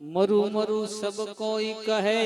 મરુ મરુ સબ કોઈ કહે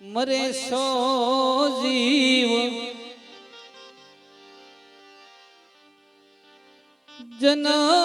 મરે સો જીવ જન્મ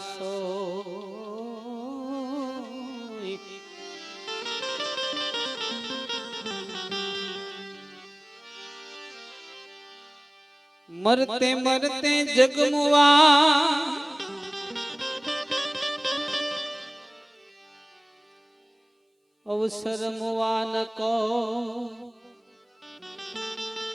સો મરતે મરતે જગમુવા અવસર મુવાન કો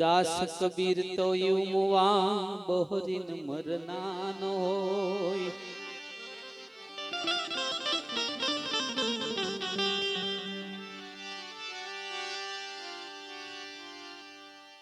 દાસ કબીર તો યુવા બહોરીન મરનાનો હોય.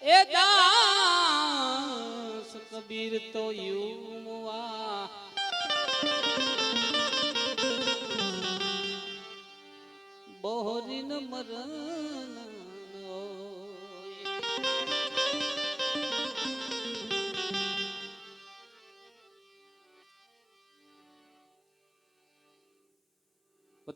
એ દાસ કબીર તો યુવા. બહોરીન મરનાનો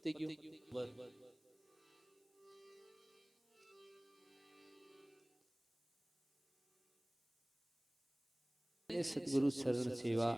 પતી ગયું. સદગુરુ શરણ સેવા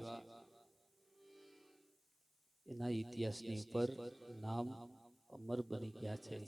એના ઇતિહાસની ઉપર નામ અમર બની ગયા છે.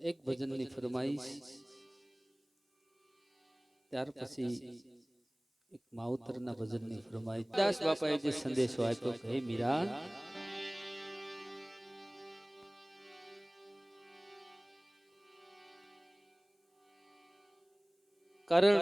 એક ભજનની ફરમાઈશ ત્યાર પછી એક માવતરના ભજનની ફરમાઈ દાસ બાપાએ જે સંદેશો આપ્યો કે, હે મીરા, કારણ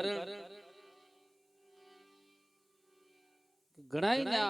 ઘણા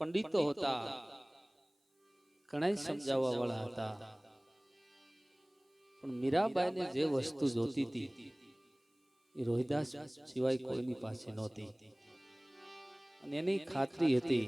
પંડિતો હતા ઘણા સમજાવવા વાળા હતા. પણ મીરાબાઈને જે વસ્તુ જોતી હતી એ રોહિદાસ સિવાય કોઈની પાસે નહોતી. અને એની ખાતરી હતી.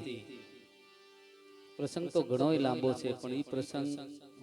પ્રસંગ તો ઘણો લાંબો છે, પણ એ પ્રસંગ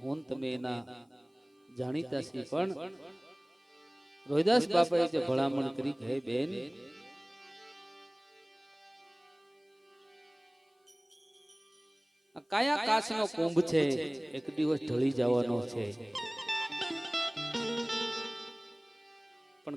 હું તમે એના જાણીતા છીએ પણ રોહિદાસ બાપાએ જે ભલામણ કરી કે બેન કયા કાચનો કુંભ છે. એક દિવસ ઢળી જવાનો છે.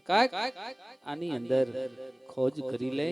કાંઈક આની અંદર ખોજ કરી લે.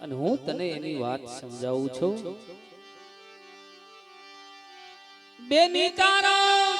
અને હું તને એની વાત સમજાવું છું. બેની તારા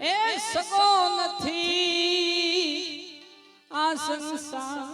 એ સગો નથી. આ સંસાર.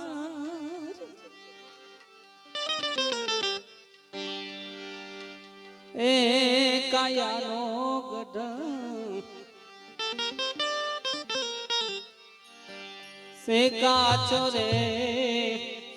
એ કાયાનો ગઢ. સે કાચો રે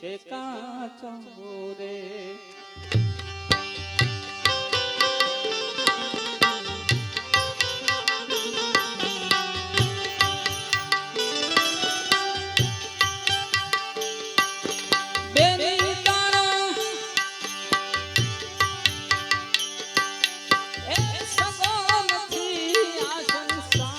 સે કાચો રે.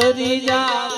કરી જા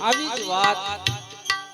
આવી જ વાત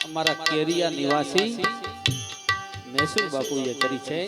અમારા કેરિયા નિવાસી મહેસૂર બાપુએ કરી છે.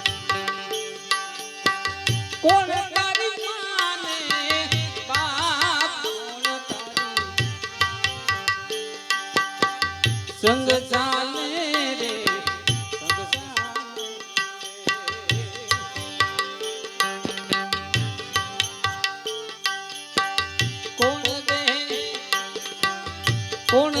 কোন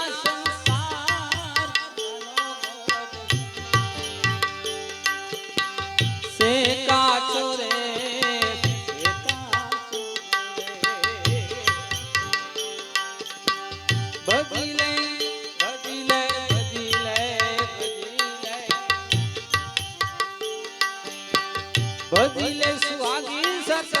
ભજીલે સુહાગી સત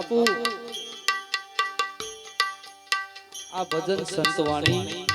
બાપુ. આ ભજન સંતવાણી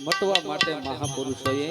મટવા માટે મહાપુરુષોએ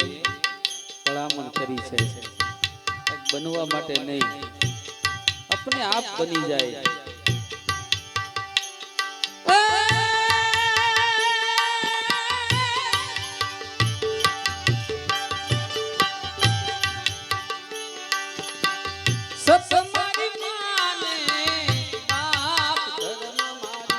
ભલામણ કરી છે. બનવા માટે નહીં. આપણે આપ બની જાય.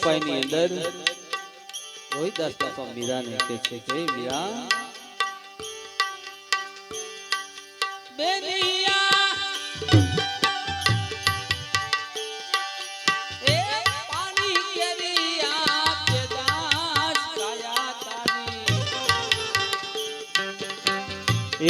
ચોપાઈની અંદર રોહિદાસ બાપા મીરાને કહે છે કે મીરા.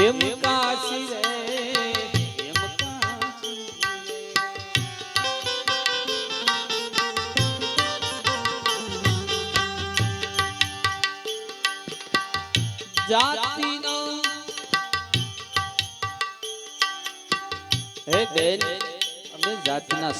એમ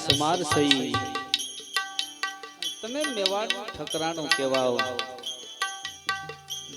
સમાર સહી તમે મેવાડ ઠકરાણો કહેવાઓ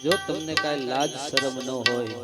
જો તમને કાંઈ લાજ શરમ ન હોય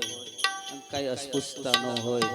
કાંઈ અસ્પુષ્ટતા ન હોય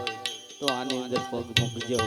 તો આની અંદર પગ મૂકજો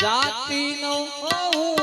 જાતિનો હું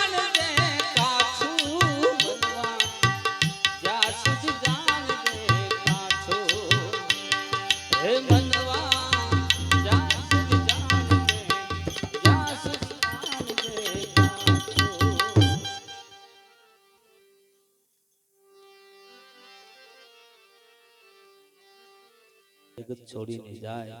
જગત છોડીને જાય.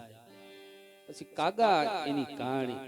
પછી કાગા એની કાણી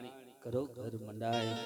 કરો ઘર મંડાય.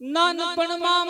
નાનપણમાં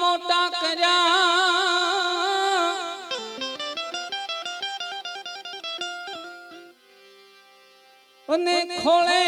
ખોળે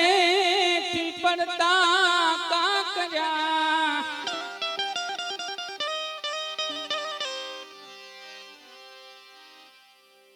પડતા કાકરા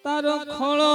તારો ખોળો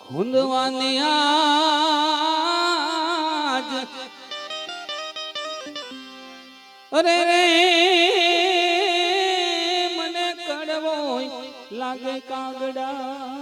ખૂંદવાની આજ. અરે રે મને કડવો લાગે કાગડા.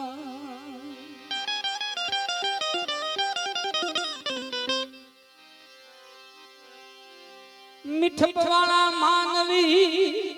મીઠપવાળા માનવી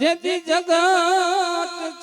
જેથી જગત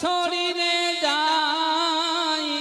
છોડીને જાય.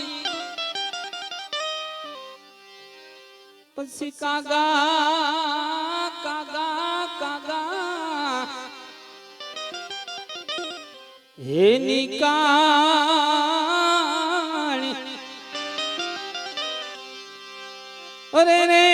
પછી કાગા કાગા કાગા. હે નિકાણી અરે રે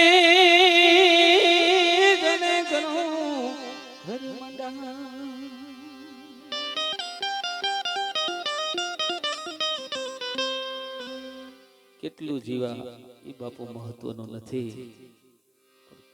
કેટલું જીવા? એ બાપુ મહત્વનું નથી.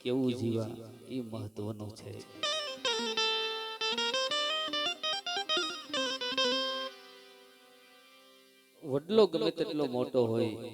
કેવું જીવા? એ મહત્વનું છે. વડલો ગમે તેટલો મોટો હોય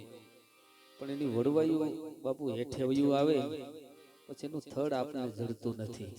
પણ એની વડવાયું બાપુ હેઠે વયું આવે પછી એનું થડ આપણે જડતું નથી.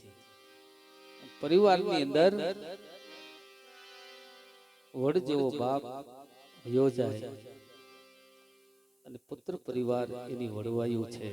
પરિવારની અંદર વડ જેવો બાપ યોજાય. જાય અને પુત્ર પરિવાર એની વડવાયું છે.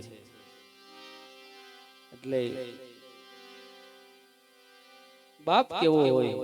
એટલે બાપ કેવો હોય,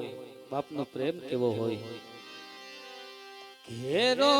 બાપનો પ્રેમ કેવો હોય? ઘેરો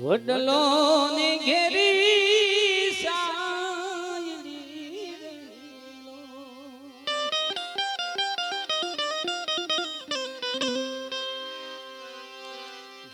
વડલો ને ઘેરી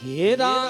ઘેરા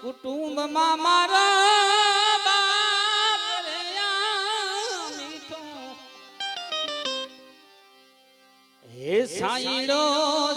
કુટુંબમાં મારા બાપ હે સાઈડો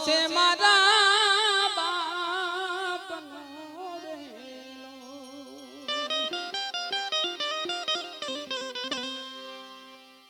છે મારા બાપનો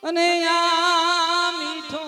અને આ મીઠો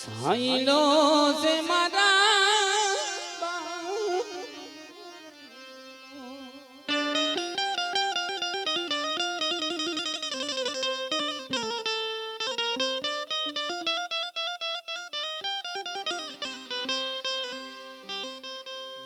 સાઈડો છે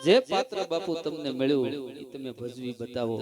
જે પાત્ર બાપુ તમને મળ્યું એ તમે ભજવી બતાવો.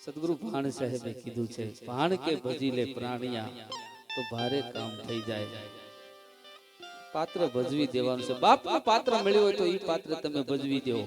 સદગુરુ ભાણ સાહેબે કીધું છે, ભાણ કે ભજી લે પ્રાણિયા, તો ભારે કામ થઈ જાય. પાત્ર ભજવી દેવાનું છે. બાપનું પાત્ર મળ્યું હોય તો એ પાત્ર તમે ભજવી દેવો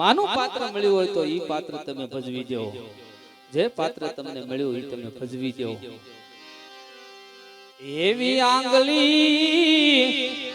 માનું પાત્ર મળ્યું હોય તો એ પાત્ર તમે ભજવી દેવો જે પાત્ર તમને મળ્યું એ તમે ભજવી દેવો એવી આંગળી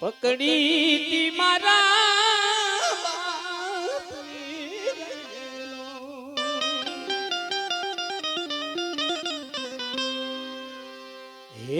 પકડી મારા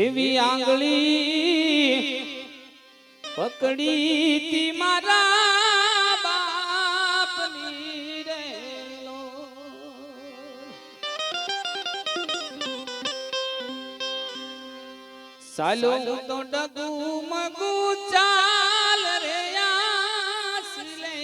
એવી આંગળી પકડી મારા સાલો તો ડગુ મગુ ચાલ રે આસલે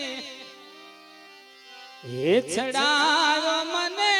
હે છડાવ મને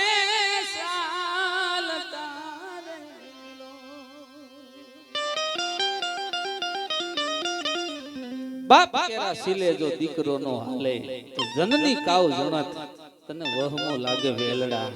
સાલ બાપ કેરા સિલે જો દીકરો નો હાલે. તો જનની કાવ જણત તને વહમો લાગે વેલડા.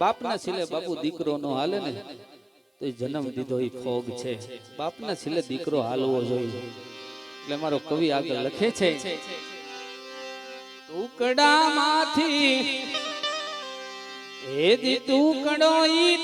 બાપના સિલે બાપુ દીકરો નો હાલે ને. તો એ જન્મ દીધો એ ફોગ છે બાપના છેલ્લે દીકરો હાલવો જોઈએ એટલે મારો કવિ આગળ લખે છે, ટુકડામાંથી એ દી ટુકડો ઈ.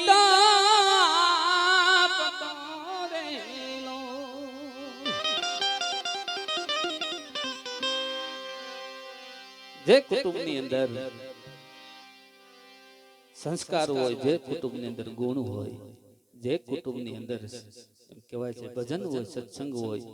જે કુટુંબની અંદર સંસ્કાર હોય, જે કુટુંબની અંદર ગુણ હોય જે કુટુંબની અંદર એમ કહેવાય છે, ભજન હોય, સત્સંગ હોય,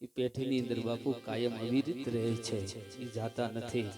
એ પેઠીની અંદર બાપુ કાયમ અવિરત રહે છે, એ જાતા નથી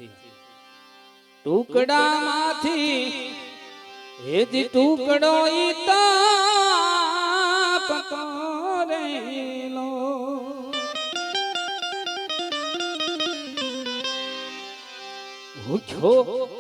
ટુકડામાંથી દી ટુકડો ઈ તો આપતો રેલો.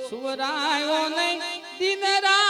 સુવરાયો નહીં દિન રાત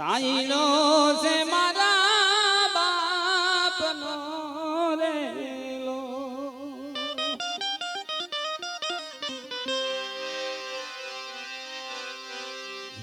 સાઈનો છે મારા બાપનો રેલો.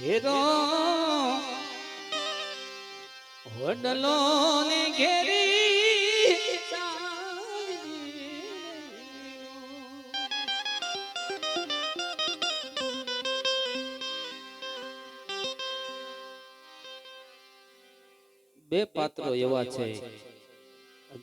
હેરો વડલો એવા છે.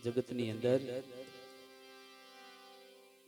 જગતની અંદર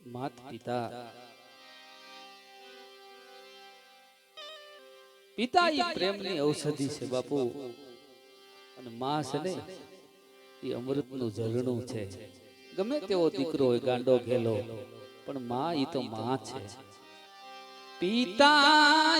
માત પિતા. પિતા એ પ્રેમની ઔષધિ છે બાપુ. અને માં છે ને, એ અમૃતનું ઝરણું છે. ગમે તેવો દીકરો હોય, ગાંડો ઘેલો, પણ માં એ તો માં છે. પિતા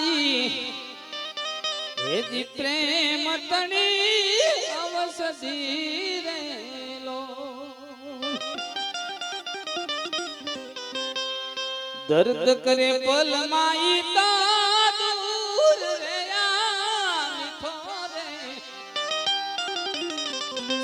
પ્રેમ તણી અવસદી રેલો દર્દ કરે પલ માઈ દૂર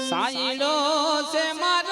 સાઈડો સે મારા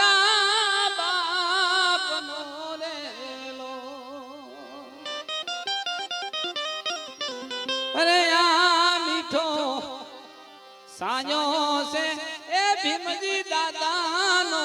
ભીમજી દાદાનો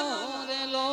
રેલો.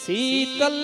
શીતલ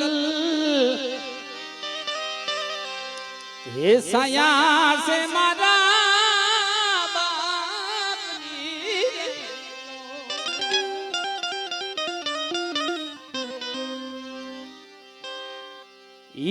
હે સયા સે મારા બાપની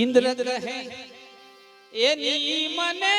ઇન્દ્ર રહે એની મને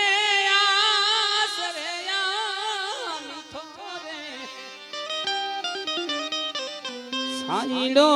સાઈડો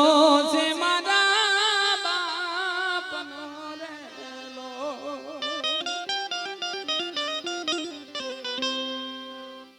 છે મારા બાપનો રેલો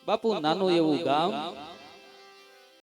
બાપુ નાનું એવું ગામ